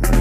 Yeah.